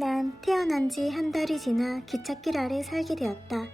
난 태어난 지 한 달이 지나 기찻길 아래 살게 되었다.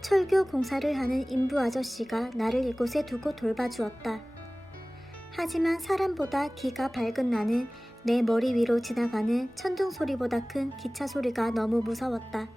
철교 공사를 하는 인부 아저씨가 나를 이곳에 두고 돌봐주었다. 하지만 사람보다 기가 밝은 나는 내 머리 위로 지나가는 천둥 소리보다 큰 기차 소리가 너무 무서웠다.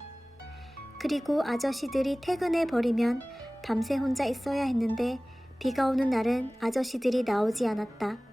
그리고 아저씨들이 퇴근해 버리면 밤새 혼자 있어야 했는데 비가 오는 날은 아저씨들이 나오지 않았다.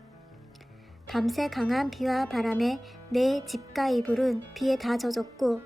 밤새 강한 비와 바람에 내 집과 이불은 비에 다 젖었고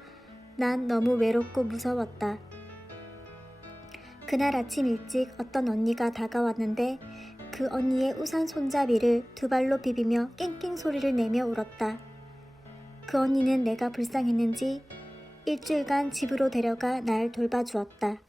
난 너무 외롭고 무서웠다. 그날 아침 일찍 어떤 언니가 다가왔는데 그 언니의 우산 손잡이를 두 발로 비비며 깽깽 소리를 내며 울었다. 그 언니는 내가 불쌍했는지 일주일간 집으로 데려가 날 돌봐주었다.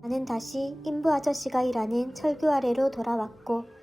나는 다시 인부 아저씨가 일하는 철교 아래로 돌아왔고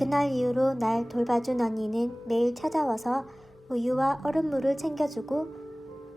그날 이후로 날 돌봐준 언니는 매일 찾아와서 우유와 얼음물을 챙겨주고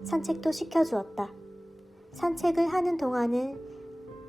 산책도 시켜주었다. 산책을 하는 동안은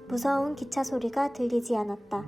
무서운 기차 소리가 들리지 않았다.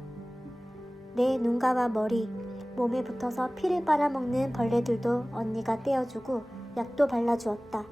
내 눈가와 머리, 몸에 붙어서 피를 빨아먹는 벌레들도 언니가 떼어주고 약도 발라주었다.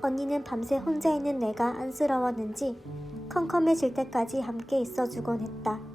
언니는 밤새 혼자 있는 내가 안쓰러웠는지 컴컴해질 때까지 함께 있어주곤 했다.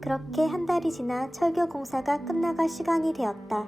그렇게 한 달이 지나 철교 공사가 끝나갈 시간이 되었다.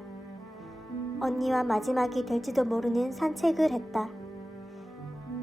언니와 마지막이 될지도 모르는 산책을 했다.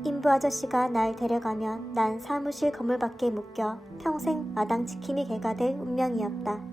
인부 아저씨가 날 데려가면 난 사무실 건물 밖에 묶여 평생 마당 지킴이 개가 될 운명이었다.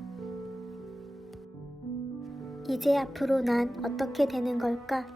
이제 앞으로 난 어떻게 되는 걸까?